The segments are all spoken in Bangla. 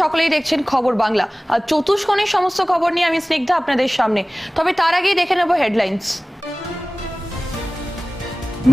সকলেই দেখছেন খবর বাংলা। আর চতুষ্কোণের সমস্ত খবর নিয়ে আমি স্নিগ্ধা আপনাদের সামনে। তবে তার আগেই দেখে নেব হেডলাইন্স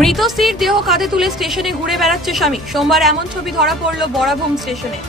মৃত স্ত্রীর দেহ কাঁধে তুলে স্টেশনে ঘুরে বেড়াচ্ছে স্বামী। সোমবার এমন ছবি ধরা পড়ল বরাভূম স্টেশনে।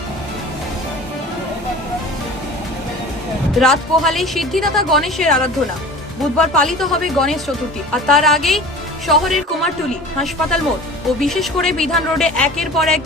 রাত পোহালেই সিদ্ধিদাতা গণেশের আরাধনা। বুধবার পালিত হবে গণেশ চতুর্থী। আর তার আগেই শহরের কুমারটুলি হাসপাতাল মোড়। ও বিশেষ করে বিধান রোডে একের পর এক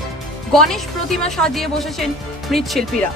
গণেশ প্রতিমা সাজিয়ে বসেছেন মৃৎশিল্পীরা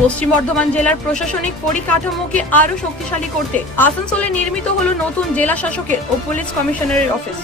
পশ্চিম বর্ধমান জেলার প্রশাসনিক পরিকাঠামোকে আরও শক্তিশালী করতে আসানসোলে নির্মিত হল নতুন জেলা শাসকের ও পুলিশ কমিশনারের অফিস।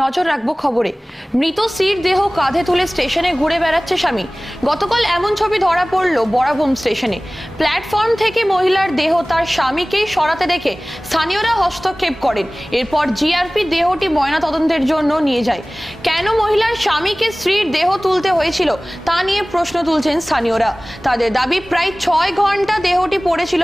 নজর রাখব খবরে। মৃত স্ত্রীর দেহ কাঁধে তুলে স্টেশনে ঘুরে বেড়াচ্ছে স্বামী। গতকাল এমন ছবি ধরা পড়ল বরাভূম স্টেশনে। প্ল্যাটফর্ম থেকে মহিলার দেহ তার স্বামীকেই সরাতে দেখে স্থানীয়রা হস্তক্ষেপ করেন। এরপর জিআরপি দেহটি ময়না তদন্তের জন্য নিয়ে যায়। কেন মহিলার স্বামীকে স্ত্রীর দেহ তুলতে হয়েছিল তা নিয়ে প্রশ্ন তুলছেন স্থানীয়রা। তাদের দাবি, প্রায় ছয় ঘণ্টা দেহটি পড়েছিল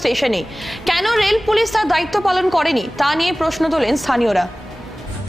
স্টেশনে। কেন রেল পুলিশ তার দায়িত্ব পালন করেনি তা নিয়ে প্রশ্ন তোলেন স্থানীয়রা।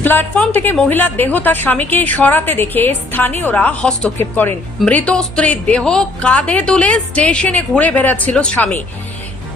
প্ল্যাটফর্ম থেকে মহিলার দেহ তার স্বামীকে সরাতে দেখে স্থানীয়রা হস্তক্ষেপ করেন। মৃত স্ত্রীর দেহ কাঁধে তুলে স্টেশনে ঘুরে বেড়াচ্ছিল স্বামী।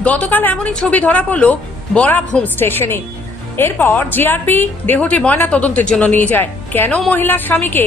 গতকাল এমনই ছবি ধরা পড়ল বরাভূম স্টেশনে। এরপর জিআরপি দেহটি ময়না তদন্তের জন্য নিয়ে যায়। কেন মহিলার স্বামীকে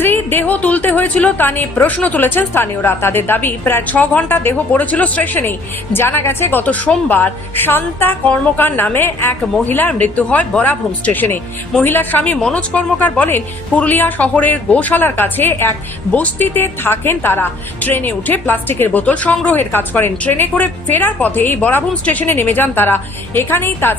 স্ত্রীর দেহ তুলতে হয়েছিল, তা নিয়ে প্রশ্ন তুলেছেন স্থানীয়রা। তাদের দাবি, প্রায় ছ ঘণ্টা দেহ পড়েছিল স্টেশনেই। জানা গেছে, গত সোমবার শান্তা কর্মকার নামে এক মহিলার মৃত্যু হয় বরাভূম স্টেশনে। মহিলার স্বামী মনোজ কর্মকার বলেন, পুরুলিয়া শহরের গোশালার কাছে এক বস্তিতে থাকেন তারা। ট্রেনে উঠে প্লাস্টিকের বোতল সংগ্রহের কাজ করেন। ট্রেনে করে ফেরার পথে এই বরাভূম স্টেশনে নেমে যান তারা। এখানেই তার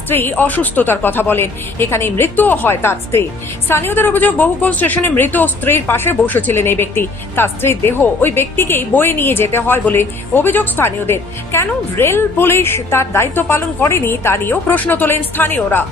স্ত্রী অসুস্থতার কথা বলেন। এখানেই মৃত্যুও হয় তার স্ত্রী স্থানীয়দের অভিযোগ বহুকোণ স্টেশনে মৃত স্ত্রীর পাশে বসেছিলেন এই ব্যক্তি। তার স্ত্রীর দেহ ওই ব্যক্তিকেই বয়ে নিয়ে যেতে হয় বলে অভিযোগ স্থানীয়দের। কেন রেল পুলিশ তার দায়িত্ব পালন করেনি তা নিয়েও প্রশ্ন তোলেন স্থানীয়রা।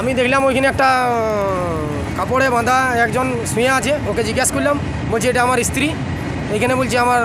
আমি দেখলাম ওইখানে একটা কাপড়ে বাঁধা একজন শুয়ে আছে, ওকে জিজ্ঞাসা করলাম, বলছে, এটা আমার স্ত্রী? এখানে বলছে, আমার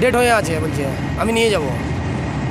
ডেট হয়ে আছে। বলছে, আমি নিয়ে যাব।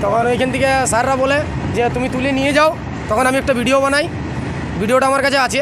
তখন ওইখান থেকে স্যাররা বলে যে, তুমি তুলে নিয়ে যাও। তখন আমি একটা ভিডিও বানাই, ভিডিওটা আমার কাছে আছে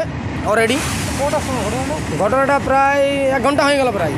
অলরেডি কোনটার সময় ঘটনা ঘটনাটা প্রায় এক ঘণ্টা হয়ে গেল প্রায়।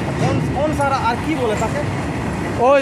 কোন স্যার আর কি বলে তাকে? ওই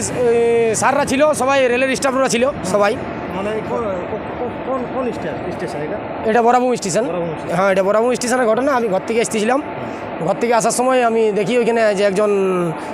স্যাররা ছিল সবাই রেলের স্টাফরা ছিল সবাই। মানে কোন কোন স্টে- স্টেশন এটা? এটা বরাবুম স্টেশন। হ্যাঁ এটা বরাবুম স্টেশনের ঘটনা আমি ঘর থেকে এসেছিলাম। ঘর থেকে আসার সময় আমি দেখি ওইখানে যে একজন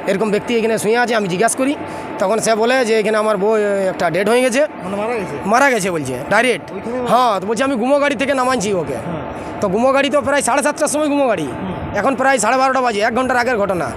এরকম ব্যক্তি এখানে শুয়ে আছে আমি জিজ্ঞাসা করি। তখন সে বলে যে এখানে আমার বউ একটা ডেড হয়ে গেছে। মানে মারা গেছে? মারা গেছে বলছে ডাইরেক্ট হ্যাঁ তো বলছি আমি গুমো গাড়ি থেকে নামাইছি ওকে। হ্যাঁ। তো গুমো গাড়ি তো প্রায় সাড়ে সাতটার সময় গুমো গাড়ি। এখন প্রায় সাড়ে বারোটা বাজে এক ঘণ্টার আগের ঘটনা।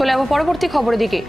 চলে যাব পরবর্তী খবরের দিকে।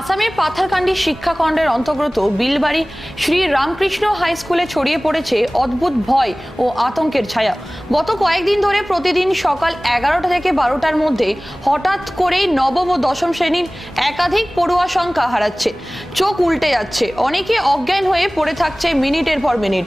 আসামের পাথারকান্দি শিক্ষাখণ্ডের অন্তর্গত বিলবাড়ি শ্রী রামকৃষ্ণ হাই স্কুলে ছড়িয়ে পড়েছে অদ্ভুত ভয় ও আতঙ্কের ছায়া। গত কয়েকদিন ধরে প্রতিদিন সকাল এগারোটা থেকে বারোটার মধ্যে হঠাৎ করেই নবম ও দশম শ্রেণির একাধিক পড়ুয়া সংখ্যা হারাচ্ছে। চোখ উল্টে যাচ্ছে। অনেকে অজ্ঞান হয়ে পড়ে থাকছে মিনিটের পর মিনিট।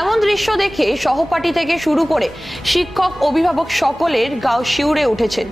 এমন দৃশ্য দেখে সহপাঠী থেকে শুরু করে শিক্ষক, অভিভাবক সকলের গাও শিউরে উঠেছেন।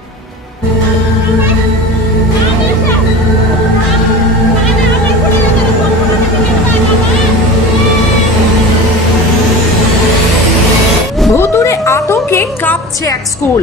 কাঁপছে এক স্কুল।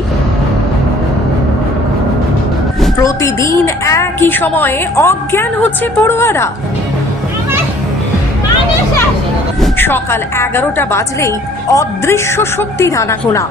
প্রতিদিন একই সময়ে অজ্ঞান হচ্ছে পড়ুয়ারা। সকাল এগারোটা বাজলেই অদৃশ্য শক্তির আনাগোনা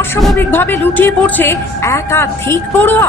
অস্বাভাবিকভাবে লুটিয়ে পড়ছে একাধিক পড়ুয়া।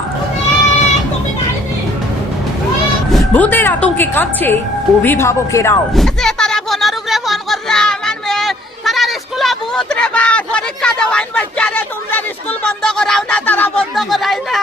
ভূতের আতঙ্কে কাঁদছে অভিভাবকেরাও যে তারা ফোনের উপরে ফোন করে আমার মেয়ে তারা স্কুলে ভূত রে বা পরীক্ষা দেওয়াইন বাচ্চারে তোমরা স্কুল বন্ধ করাও না তারা বন্ধ করাই না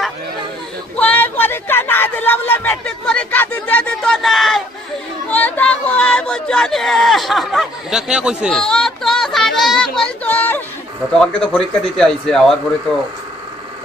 ওই পরীক্ষা না দিলে বলে মেট্রিক পরীক্ষা দিতে দিত নাই ওই তা কই বুঝছনি এটা কে কইছে? গতকালকে তো পরীক্ষা দিতে আইছে আওয়ার পরে তো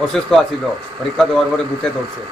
অসুস্থ আছিল। পরীক্ষা দেওয়ার পরে বুথে ধরছে।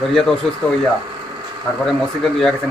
ধরিয়া তো অসুস্থ হইয়া তারপরে মসজিদে লইয়া গেছে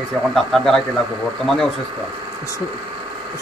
গেছে এখন ডাক্তার দেখাইতে লাগবো বর্তমানে অসুস্থ। আছে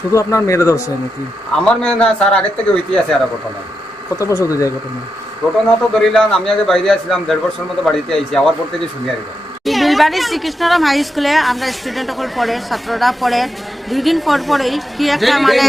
শুধু আপনার মেয়েরা ধরছে নাকি? আমার মেয়ে না স্যার আগের থেকে হইতে আছে আর ঘটনা। কত বছর হতে যায় ঘটনা? ঘটনা তো ধরিলাম আমি আগে বাইরে আসছিলাম দেড় বছর মতো বাড়িতে আইছি আওয়ার পর থেকে শুনি আর বিলবাড়ি শ্রীকৃষ্ণরাম হাই স্কুলে আমরা স্টুডেন্ট সকল পড়ে ছাত্ররা পড়ে। দুই দিন পর পরেই কি একটা মানে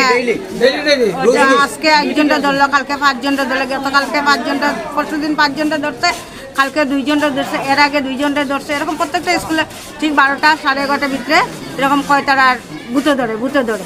আজকে একজনটা ধরলো কালকে পাঁচজনটা ধরলো গতকালকে পাঁচজনটা পরশু দিন পাঁচজনটা ধরছে কালকে দুইজনটা ধরছে এর আগে দুইজনটা ধরছে এরকম প্রত্যেকটা স্কুলে ঠিক বারোটা সাড়ে এগারোটার ভিতরে এরকম কয়টার আর বুতে ধরে বুতে ধরে।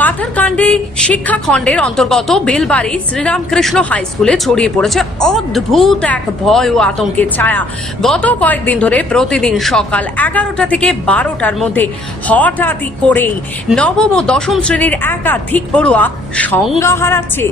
পাথারকান্দি শিক্ষাখণ্ডের অন্তর্গত বেলবাড়ি শ্রীরামকৃষ্ণ হাই স্কুলে ছড়িয়ে পড়েছে অদ্ভুত এক ভয় ও আতঙ্কের ছায়া। গত কয়েকদিন ধরে প্রতিদিন সকাল এগারোটা থেকে বারোটার মধ্যে হঠাৎই করেই নবম ও দশম শ্রেণির একাধিক পড়ুয়া সংজ্ঞা হারাচ্ছে।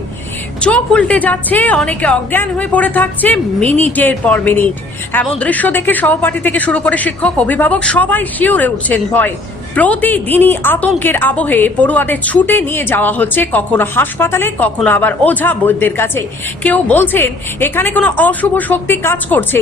চোখ উল্টে যাচ্ছে, অনেকে অজ্ঞান হয়ে পড়ে থাকছে মিনিটের পর মিনিট। এমন দৃশ্য দেখে সহপাঠী থেকে শুরু করে শিক্ষক, অভিভাবক সবাই শিউরে উঠছেন ভয়। প্রতিদিনই আতঙ্কের আবহে পড়ুয়াদের ছুটে নিয়ে যাওয়া হচ্ছে, কখনো হাসপাতালে, কখনো আবার ওঝা বৈদ্যের কাছে। কেউ বলছেন, এখানে কোনো অশুভ শক্তি কাজ করছে।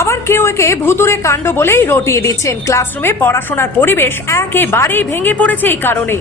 আবার কেউ একে ভুতুরে কাণ্ড বলেই রটিয়ে দিচ্ছেন। ক্লাসরুমে পড়াশোনার পরিবেশ একেবারেই ভেঙে পড়েছে এই কারণে।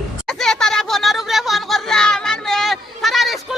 তারা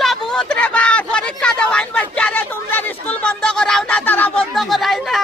স্কুলে ভূত রে বা পরীক্ষা দেওয়াইন বাচ্চারে তোমরা স্কুল বন্ধ করাও না তারা বন্ধ করাই না।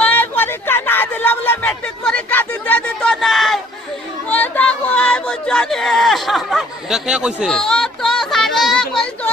ওই পরীক্ষা না দিলে বলে মেট্রিক পরীক্ষা দিতে দিত নাই। তো কই বুঝছনি এটা কে কইছে? ও তো সারে কইতো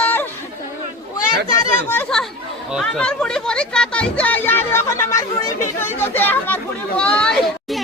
ওই সারে কইছো। আমার বুড়ি পরীক্ষা তাইছে ইয়ার এখন আমার বুড়ি ফিট হই আমার বুড়ি কই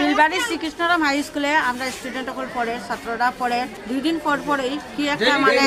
বিলবাড়ি শ্রীকৃষ্ণরাম হাই স্কুলে আমরা স্টুডেন্ট সকল পড়ে ছাত্ররা পড়ে। দুই দিন পর পরেই কি একটা মানে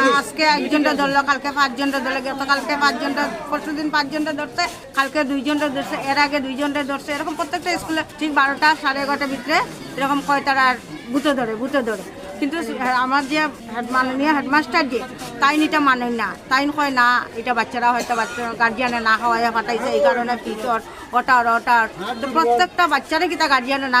আজকে একজনটা ধরলো কালকে পাঁচজনটা ধরলো গতকালকে পাঁচজনটা পরশু দিন পাঁচজনটা ধরছে কালকে দুইজনটা ধরছে এর আগে দুইজনটা ধরছে এরকম প্রত্যেকটা স্কুলে ঠিক বারোটা সাড়ে এগারোটার ভিতরে এরকম কয় তারা আর গুঁতো ধরে গুঁতো ধরে। কিন্তু আমার যে হেড মাননীয় হেডমাস্টার যে তাই এটা মানে না। তাই কয়, না এটা বাচ্চারা হয়তো বাচ্চা গার্জিয়ানে না খাওয়াইয়া পাঠাইছে, এই কারণে টিচার ওটার ওটার প্রত্যেকটা বাচ্চারে কিতা গার্জিয়ানে না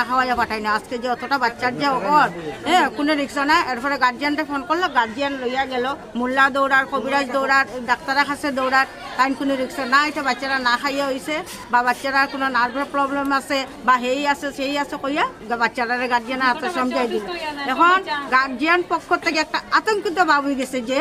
খাওয়াইয়া পাঠাই না। আজকে যে অতটা বাচ্চার যে ওর হ্যাঁ কোনো রিক্সা নাই। এরপরে গার্জিয়ানটা ফোন করল গার্জিয়ান লইয়া গেল। মোল্লা দৌড়ার কবিরাজ দৌড়ার ডাক্তারের কাছে দৌড়ার তাই কোনো রিক্সা না এটা বাচ্চারা না খাইয়া হয়েছে বা বাচ্চারা কোনো নার্ভের প্রবলেম আছে, বা হেই আছে, সেই আছে কইয়া বাচ্চারা গার্জিয়ানের হাতে সমঝাই দিল। এখন গার্জিয়ান পক্ষ থেকে একটা আতঙ্কিত ভাব হয়ে গেছে যে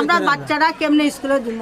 আমরা বাচ্চারা কেমনে স্কুলে দিব?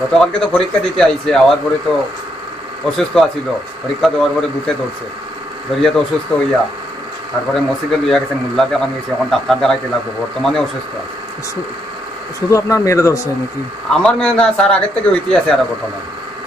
গতকালকে তো পরীক্ষা দিতে আইছে আওয়ার পরে তো অসুস্থ আছিল। পরীক্ষা দেওয়ার পরে বুকে ধরছে। ধরিয়া তো অসুস্থ হইয়া তারপরে মসজিদে লইয়া গেছে মোল্লা দেখান গেছে এখন ডাক্তার দেখাইতে লাগবো বর্তমানে অসুস্থ আছে। শুধু আপনার মেয়েরা ধরছে নাকি? আমার মেয়ে না স্যার আগের থেকে হইতে আছে আর ঘটনা।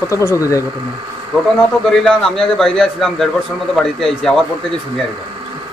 কত বছর হতে যায় ঘটনা? ঘটনা তো ধরিলাম আমি আগে বাইরে আসলাম দেড় বছর মতো বাড়িতে আইছি আবার পর থেকে শুনি আর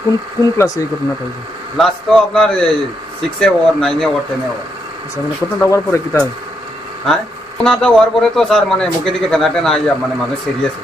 কোন কোন ক্লাসে এই ঘটনাটা হয়েছে লাস্ট তো আপনার সিক্সে ওর নাইনে ওর টেনে ওর। আচ্ছা মানে ঘটনাটা হওয়ার পরে কী হ্যাঁ? ওনাটা হওয়ার পরে তো স্যার মানে মুখে দিকে টেনা আইয়া মানে মানুষ সিরিয়াস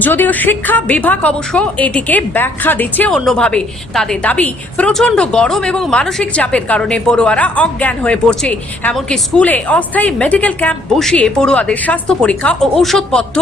যদিও শিক্ষা বিভাগ অবশ্য এটিকে ব্যাখ্যা দিচ্ছে অন্যভাবে। তাদের দাবি প্রচণ্ড গরম এবং মানসিক চাপের কারণে পড়ুয়ারা অজ্ঞান হয়ে পড়ছে। এমনকি স্কুলে অস্থায়ী মেডিকেল ক্যাম্প বসিয়ে পড়ুয়াদের স্বাস্থ্য পরীক্ষা ও ঔষধপত্র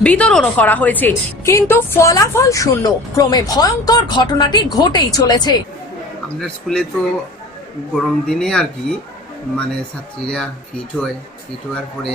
বিতরণও করা হয়েছে। কিন্তু ফলাফল শূন্য। ক্রমে ভয়ঙ্কর ঘটনাটি ঘটেই চলেছে। আপনার স্কুলে তো গরম দিনে আর কি মানে ছাত্রীরা ফিট হয়। ফিট হওয়ার পরে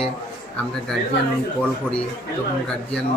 আমরা গার্জিয়ান কল করি, তখন গার্জিয়ান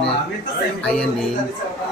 আইয়া নেই।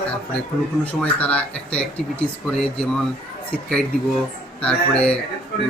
তারপরে কোনো কোনো সময় তারা একটা অ্যাক্টিভিটিস করে, যেমন শীতকাইট দিব, তারপরে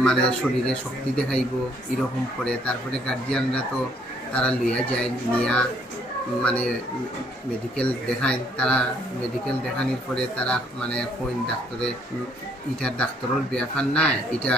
মানে শরীরে শক্তি দেখাইব, এরকম করে। তারপরে গার্জিয়ানরা তো তারা লইয়া যায়, নিয়া মানে মেডিকেল দেখায়। তারা মেডিকেল দেখানোর পরে তারা মানে কইন ডাক্তারে ইটার ডাক্তারের ব্যাপার নাই এটা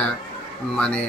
মানে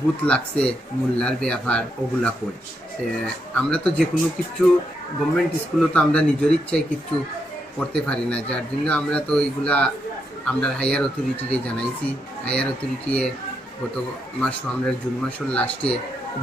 বুথ লাগছে, মূল্যার ব্যাপার ওগুলা তে আমরা তো যে কোনো কিছু গভর্নমেন্ট স্কুলে তো আমরা নিজের ইচ্ছায় কিছু করতে পারি না। যার জন্য আমরা তো এইগুলা আমরা হায়ার অথরিটিরে জানাইছি। হায়ার অথরিটিয়ে গত মাস আমরা জুন মাসের লাস্টে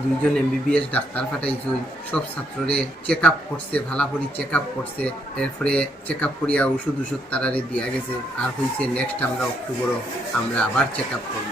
দুইজন এমবিবিএস ডাক্তার পাঠাইছি সব ছাত্ররে চেক আপ করছে ভালা করে চেক আপ করছে এরপরে চেক আপ করিয়া ওষুধ ওষুধ তারারে দিয়া গেছে। আর হয়েছে নেক্সট আমরা অক্টোবরও আমরা আবার চেক আপ করব।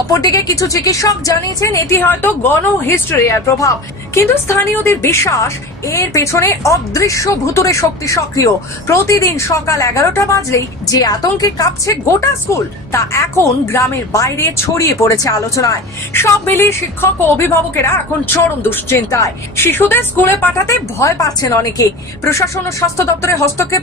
অপরদিকে কিছু চিকিৎসক জানিয়েছেন, এটি হয়তো গণ হিস্ট্রিয়ার প্রভাব। কিন্তু স্থানীয়দের বিশ্বাস, এর পেছনে অদৃশ্য ভুতুরে শক্তি সক্রিয়। প্রতিদিন সকাল এগারোটা বাজলেই যে আতঙ্কে কাঁপছে গোটা স্কুল, তা এখন গ্রামের বাইরে ছড়িয়ে পড়েছে আলোচনায়। সব মিলিয়ে শিক্ষক ও অভিভাবকেরা এখন চরম দুশ্চিন্তায়। শিশুদের স্কুলে পাঠাতে ভয় পাচ্ছেন অনেকে। প্রশাসন ও স্বাস্থ্য দপ্তরে হস্তক্ষেপ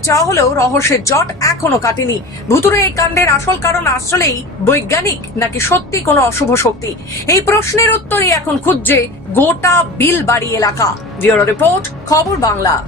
চাওয়া হলেও রহস্যের জট এখনও কাটেনি। ভুতুরে এই কাণ্ডের আসল কারণ আসলেই বৈজ্ঞানিক নাকি সত্যি কোনো অশুভ শক্তি? এই প্রশ্নের উত্তরই এখন খুঁজছে গোটা বিল বাড়ি এলাকা। ব্যুরো রিপোর্ট, খবর বাংলা।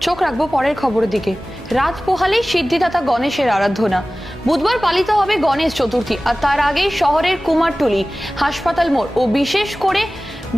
চোখ রাখব পরের খবরের দিকে। রাত পোহালে সিদ্ধিদাতা গণেশের আরাধনা। বুধবার পালিত হবে গণেশ চতুর্থী, আর তার আগে শহরের কুমারটুলি হাসপাতাল মোড় ও বিশেষ করে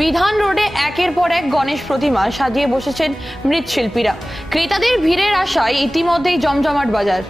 বিধান রোডে একের পর এক গণেশ প্রতিমা সাজিয়ে বসেছেন মৃৎশিল্পীরা। ক্রেতাদের ভিড়ের আশায় ইতিমধ্যেই জমজমাট বাজার।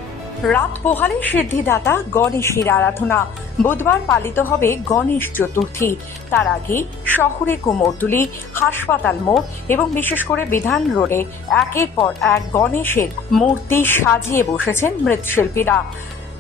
রাত পোহালে সিদ্ধিদাতা গণেশের আরাধনা। বুধবার পালিত হবে গণেশ চতুর্থী। তার আগে শহরে কুমোরটুলি হাসপাতাল মোড় এবং বিশেষ করে বিধান রোডে একের পর এক গণেশের মূর্তি সাজিয়ে বসেছেন মৃৎশিল্পীরা।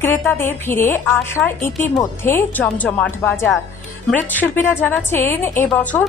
ক্রেতাদের ভিড়ে আশায় ইতিমধ্যে জমজমাট বাজার। মৃৎশিল্পীরা জানাচ্ছেন, এবছর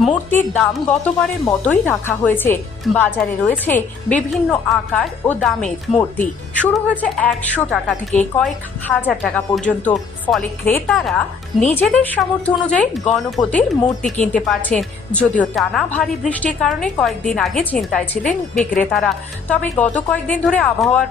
মূর্তির দাম গতবারের মতোই রাখা হয়েছে। বাজারে রয়েছে বিভিন্ন আকার ও দামের মূর্তি। শুরু হয়েছে একশো টাকা থেকে কয়েক হাজার টাকা পর্যন্ত। ফলে ক্রেতারা নিজেদের সামর্থ্য অনুযায়ী গণপতির মূর্তি কিনতে পারছেন। যদিও টানা ভারী বৃষ্টির কারণে কয়েকদিন আগে চিন্তায় ছিলেন বিক্রেতারা। তবে গত কয়েকদিন ধরে আবহাওয়ার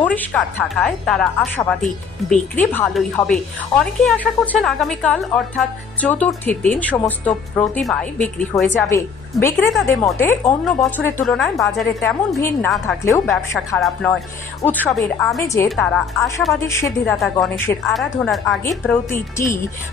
পরিষ্কার থাকায় তারা আশাবাদী। বিক্রি ভালোই হবে। অনেকেই আশা করছেন আগামীকাল, অর্থাৎ চতুর্থীর দিন, সমস্ত প্রতিমায় বিক্রি হয়ে যাবে। বিক্রেতাদের মতে, অন্য বছরের তুলনায় বাজারে তেমন ভিড় না থাকলেও ব্যবসা খারাপ নয়। উৎসবের আমেজে তারা আশাবাদী সিদ্ধিদাতা গণেশের আরাধনার আগে প্রতিটি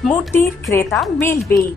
মূর্তির ক্রেতা মিলবেই।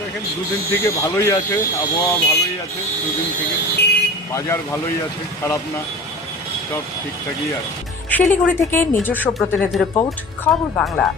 দেখেন, দুদিন থেকে ভালোই আছে, আবহাওয়া ভালোই আছে, দুদিন থেকে বাজার ভালোই আছে, খারাপ না। সব ঠিকঠাকই আছে। শিলিগুড়ি থেকে নিজস্ব প্রতিনিধি রিপোর্ট খবর বাংলা।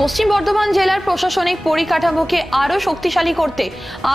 পশ্চিম বর্ধমান জেলার প্রশাসনিক পরিকাঠামোকে আরও শক্তিশালী করতে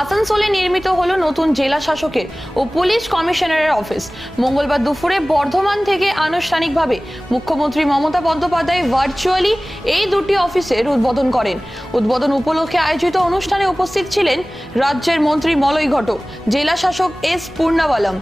আসানসোলে নির্মিত হলো নতুন জেলা শাসকের ও পুলিশ কমিশনারের অফিস। মঙ্গলবার দুপুরে বর্ধমান থেকে আনুষ্ঠানিকভাবে মুখ্যমন্ত্রী মমতা বন্দ্যোপাধ্যায় ভার্চুয়ালি এই দুটি অফিসের উদ্বোধন করেন। উদ্বোধন উপলক্ষে আয়োজিত অনুষ্ঠানে উপস্থিত ছিলেন রাজ্যের মন্ত্রী মলয় ঘটক জেলা শাসক S Ponnambalam.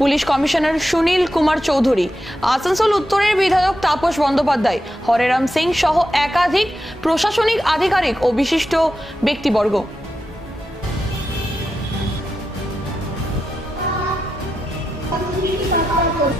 Police commissioner Sunil Kumar Chowdhury, Asansol উত্তরের বিধায়ক তাপস বন্দ্যোপাধ্যায়, হরেরাম সিং সহ একাধিক প্রশাসনিক আধিকারিক ও বিশিষ্ট ব্যক্তিবর্গ।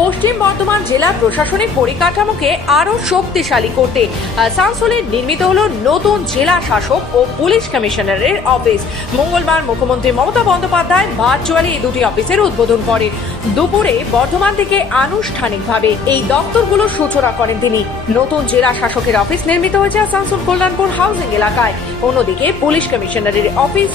পশ্চিম বর্ধমান জেলার প্রশাসনিক পরিকাঠামোকে আরও শক্তিশালী করতে আসানসোলে নির্মিত হল নতুন জেলা শাসক ও পুলিশ কমিশনারের অফিস। মঙ্গলবার মুখ্যমন্ত্রী মমতা বন্দ্যোপাধ্যায় ভার্চুয়ালি এই দুটি অফিসের উদ্বোধন করেন। দুপুরে বর্ধমান থেকে আনুষ্ঠানিকভাবে এই দপ্তরগুলোর সূচনা করেন তিনি। নতুন জেলা শাসকের অফিস নির্মিত হয়েছে আসানসোল কল্যাণপুর হাউজিং এলাকায়। অন্যদিকে পুলিশ কমিশনারের অফিস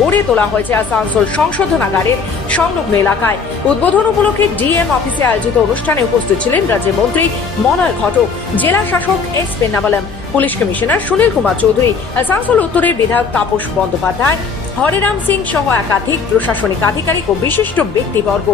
গড়ে তোলা হয়েছে আসানসোল সংশোধনাগারের সংলগ্ন এলাকায়। উদ্বোধন উপলক্ষে ডিএম অফিসে আয়োজিত অনুষ্ঠানে উপস্থিত ছিলেন রাজ্যের মন্ত্রী মনয় ঘটক, জেলা শাসক S Ponnambalam police commissioner Sunil Kumar Chowdhury, Asansol উত্তরের বিধায়ক তাপস বন্দ্যোপাধ্যায়, হরেরাম সিং সহ একাধিক প্রশাসনিক আধিকারিক ও বিশিষ্ট ব্যক্তিবর্গ।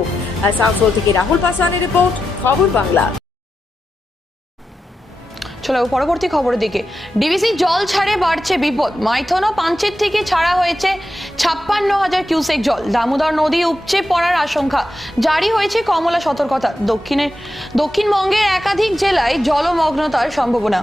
আসানসোল থেকে রাহুল পাসওয়ানের রিপোর্ট, খবর বাংলা। চলো পরবর্তী খবরের দিকে। ডিবিসি জল ছাড়ে বাড়ছে বিপদ। মাইথন ও পাঞ্চের থেকে ছাড়া হয়েছে ছাপ্পান্ন হাজার কিউসেক জল। দামোদর নদী উপচে পড়ার আশঙ্কা। জারি হয়েছে কমলা সতর্কতা। দক্ষিণের দক্ষিণবঙ্গের একাধিক জেলায় জলমগ্নতার সম্ভাবনা।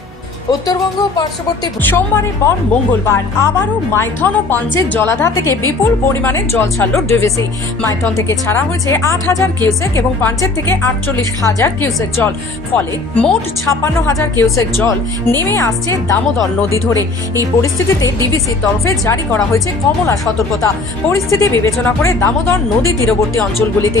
উত্তরবঙ্গ পার্শ্ববর্তী সোমবারের পর মঙ্গলবার। আবারও মাইথন ও পাঞ্চের জলাধার থেকে বিপুল পরিমাণে জল ছাড়ল ডিভিসি। মাইথন থেকে ছাড়া হয়েছে আট হাজার কিউসেক এবং পাঞ্চের থেকে আটচল্লিশ হাজার কিউসেক জল। ফলে মোট ছাপ্পান্ন হাজার কিউসেক জল নেমে আসছে দামোদর নদী ধরে। এই পরিস্থিতিতে ডিভিসির তরফে জারি করা হয়েছে কমলা সতর্কতা। পরিস্থিতি বিবেচনা করে দামোদর নদী তীরবর্তী অঞ্চলগুলিতে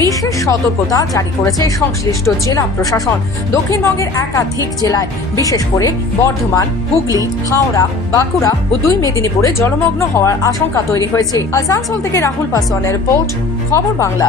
বিশেষ সতর্কতা জারি করেছে সংশ্লিষ্ট জেলা প্রশাসন। দক্ষিণবঙ্গের একাধিক জেলায়, বিশেষ করে বর্ধমান, হুগলি, হাওড়া, বাঁকুড়া ও দুই মেদিনীপুরে জলমগ্ন হওয়ার আশঙ্কা তৈরি হয়েছে। আসানসোল থেকে রাহুল পাসওয়ানের রিপোর্ট, খবর বাংলা।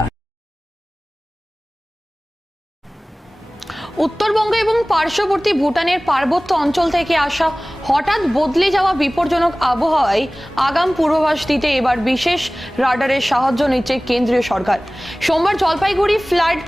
উত্তরবঙ্গ এবং পার্শ্ববর্তী ভুটানের পার্বত্য অঞ্চল থেকে আসা হঠাৎ বদলে যাওয়া বিপজ্জনক আবহাওয়ায় আগাম পূর্বাভাস দিতে এবার বিশেষ রাডারের সাহায্য নিচ্ছে কেন্দ্রীয় সরকার। সোমবার জলপাইগুড়ি ফ্লাড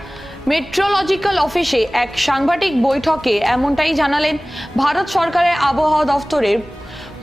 মেট্রোলজিক্যাল অফিসে এক সাংবাদিক বৈঠকে এমনটাই জানালেন ভারত সরকারের আবহাওয়া দফতরের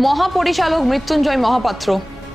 মহাপরিচালক মৃত্যুঞ্জয় মহাপাত্র।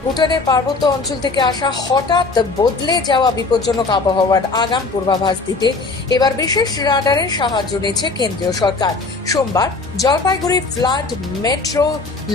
ভুটানের পার্বত্য অঞ্চল থেকে আসা হঠাৎ বদলে যাওয়া বিপজ্জনক আবহাওয়ার আগাম পূর্বাভাস দিতে এবার বিশেষ রাডারের সাহায্য নিয়েছে কেন্দ্রীয় সরকার। সোমবার জলপাইগুড়ি ফ্লাড মেট্রো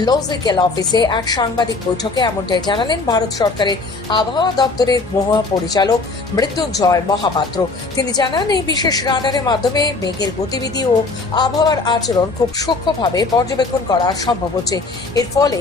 লজিক্যাল অফিসে এক সাংবাদিক বৈঠকে এমনটাই জানালেন ভারত সরকারের আবহাওয়া দপ্তরের মহাপরিচালক মৃত্যুঞ্জয় মহাপাত্র। তিনি জানান, এই বিশেষ রাডারের মাধ্যমে মেঘের গতিবিধি ও আবহাওয়ার আচরণ খুব সূক্ষ্মভাবে পর্যবেক্ষণ করা সম্ভব হচ্ছে। এর ফলে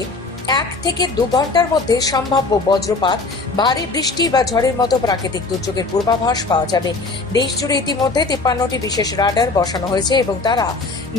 এক থেকে দু ঘন্টার মধ্যে সম্ভাব্য বজ্রপাত ভারী বৃষ্টি বা ঝড়ের মতো প্রাকৃতিক দুর্যোগের পূর্বাভাস পাওয়া যাবে দেশ জুড়ে ইতিমধ্যে তিপ্পান্নটি বিশেষ রাডার বসানো হয়েছে এবং তারা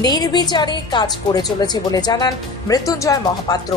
নির্বিচারে কাজ করে চলেছে বলে জানান মৃত্যুঞ্জয় মহাপাত্র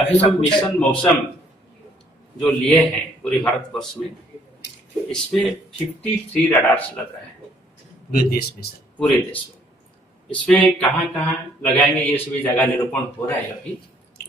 अभी हम मिशन मौसम जो लिए हैं पूरे भारतवर्ष में इसमें 53 रडार्स लग रहे हैं पूरे देश में सर पूरे देश में इसमें कहाँ कहाँ लगाएंगे ये सभी जगह निरूपण हो रहा है अभी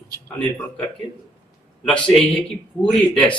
और करके। लक्ष्य यही है कि पूरी देश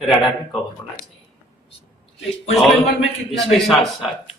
रडार में कवर होना चाहिए। और इसके साथ साथ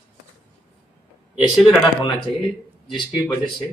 ऐसे भी रडार होना चाहिए जिसकी वजह से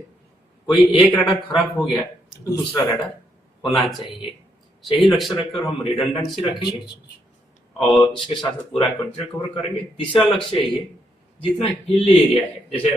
कोई एक रडार खराब हो गया तो दूसरा रडार होना चाहिए। सही लक्ष्य रखकर हम रिडंडेंसी रखेंगे। और इसके साथ साथ पूरा कंट्री कवर करेंगे। तीसरा लक्ष्य ये है जितना हिली एरिया है जैसे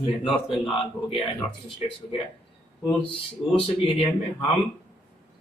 नॉर्थ बंगाल हो गया नॉर्थ ईस्ट स्टेट्स हो गया वो वो सभी एरिया में हम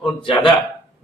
और ज्यादा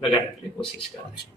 लगाने के लिए कोशिश कर रहे हैं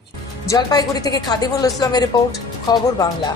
জলপাইগুড়ি থেকে খাদিমুল ইসলামের রিপোর্ট খবর বাংলা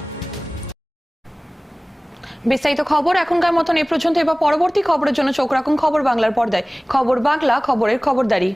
বিস্তারিত খবর এখনকার মতন এ পর্যন্ত এবার পরবর্তী খবরের জন্য চোখ রাখুন খবর বাংলার পর্দায় খবর বাংলা খবরের খবরদারি